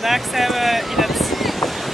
vandaag zijn we in het,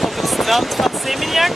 op het strand van Seminyak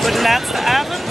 voor de laatste avond.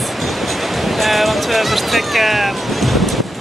Eh, want we vertrekken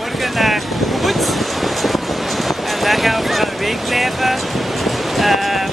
morgen naar Ubud. En daar gaan we voor een week blijven. Ehm,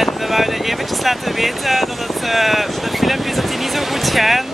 en we wouden eventjes laten weten dat het, eh, de filmpjes dat die niet zo goed gaan.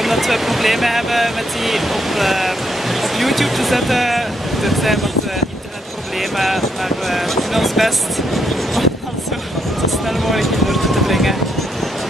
Omdat we problemen hebben met die op, eh, YouTube te zetten. Er zijn wat eh, maar we doen ons best om dat zo, zo snel mogelijk in orde te brengen.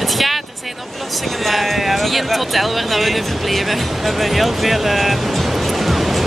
Het gaat, er zijn oplossingen, Ja, maar ja, ja, niet in het hotel waar dat we nu verbleven. We hebben heel veel, eh,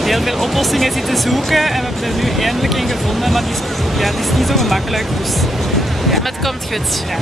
heel veel oplossingen zitten zoeken en we hebben er nu eindelijk in gevonden, maar die is, ja, is niet zo gemakkelijk. Dus Maar het komt goed. ja.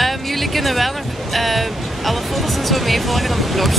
Ehm, jullie kunnen wel nog eh, alle foto's en zo meevolgen op de blog.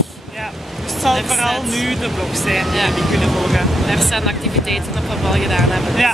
Dus zal vooral nu de blog zijn die Ja. jullie kunnen volgen. Daar staan activiteiten op wat we al gedaan hebben. Ja.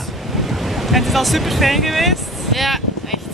En het is al super fijn geweest. Ja, echt.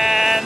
En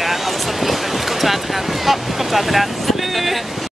ja, alles wat Er komt water aan. Oh, er komt water aan.